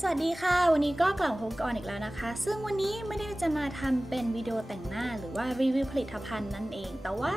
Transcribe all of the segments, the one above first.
สวัสดีค่ะ วันนี้ก็กลับพบกันอีกแล้วนะคะ ซึ่งวันนี้ไม่ได้จะมาทำเป็นวิดีโอแต่งหน้าหรือว่ารีวิวผลิตภัณฑ์นั่นเอง แต่ว่า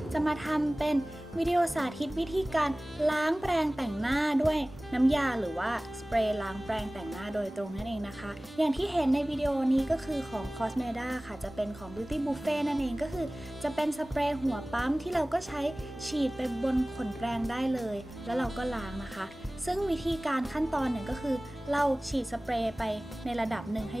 จะมาทำเป็นวิดีโอสาธิตวิธีการล้างแปรงแต่งหน้าด้วยน้ำยาหรือว่าสเปรย์ล้างแปรงแต่งหน้าโดยตรงนั่นเองนะคะ อย่างที่เห็นในวิดีโอนี้ก็คือของ Cosmeda ค่ะจะเป็นของ Beauty Buffet นั่นเองก็คือจะเป็นสเปรย์หัวปั๊มที่เราก็ใช้ฉีดไปบนขนแปรงได้เลย แล้วเราก็ล้างนะคะ ซึ่งวิธีการขั้นตอนเนี่ยก็คือเราฉีดสเปรย์ไปในระดับหนึ่งให้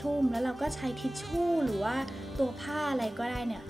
ชุ่ม แล้วเราก็ใช้ทิชชู่หรือว่าตัวผ้าอะไรก็ได้เนี่ย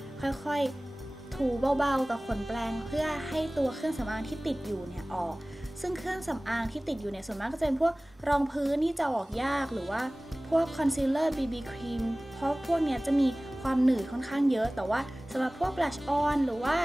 ค่อยๆ ถูเบาๆกับขนแปรงเพื่อให้ตัวเครื่องสำอางที่ติดอยู่เนี่ยออก ซึ่งเครื่องสำอางที่ติดอยู่เนี่ยส่วนมากก็จะเป็นพวกรองพื้นที่จะออกยากหรือว่าพวกคอนซีลเลอร์ BB ครีมเพราะพวกเนี้ยจะมีความหนืดค่อนข้างเยอะแต่ว่าสำหรับพวก blush on หรือว่า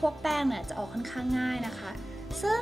พวกแป้งเนี่ยจะออกค่อนข้างง่ายนะคะ ซึ่ง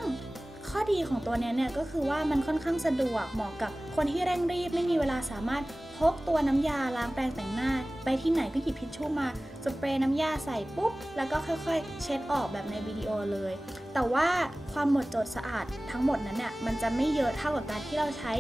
ข้อดีของตัวนี้เนี่ยก็คือว่ามันค่อนข้างสะดวกเหมาะกับคนที่เร่งรีบไม่มีเวลาสามารถพกตัวน้ำยาล้างแปรงแต่งหน้า ไปที่ไหนก็หยิบทิชชู่มาสเปรย์น้ำยาใส่ปุ๊บ แล้วก็ค่อยๆ เช็ดออกแบบในวิดีโอเลย แต่ว่าความหมดจดสะอาดทั้งหมดนั้นเนี่ยมันจะไม่เยอะเท่ากับการที่เราใช้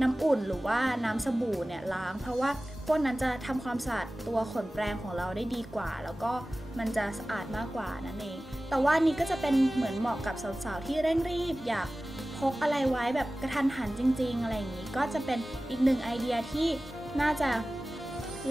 น้ำอุ่นหรือว่าน้ำสบู่เนี่ยล้าง เพราะว่าพวกนั้นจะทำความสะอาดตัวขนแปรงของเราได้ดีกว่า แล้วก็มันจะสะอาดมากกว่านั่นเอง แต่ว่านี่ก็จะเป็นเหมือนเหมาะกับสาวๆที่เร่งรีบอยากพกอะไรไว้แบบกระทันหันจริง ๆ อะไรอย่างนี้ ก็จะเป็นอีกหนึ่งไอเดียที่น่าจะ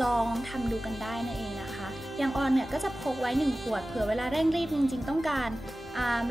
ลองทำดูกันได้นั่นเองนะคะ อย่างออนเนี่ยก็จะพกไว้ 1 ขวดเผื่อเวลาเร่งรีบจริง ๆ ต้องการ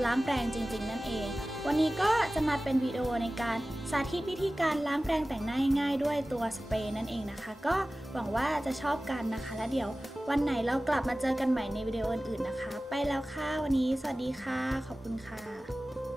ล้างแปรงจริง ๆ นั่นเอง วันนี้ก็จะมาเป็นวิดีโอในการสาธิตวิธีการล้างแปรงแต่งหน้าง่ายๆด้วยตัวสเปรย์นั่นเองนะคะ ก็หวังว่าจะชอบกันนะคะ และเดี๋ยววันไหนเรากลับมาเจอกันใหม่ในวิดีโออื่นๆนะคะ ไปแล้วค่ะวันนี้ สวัสดีค่ะ ขอบคุณค่ะ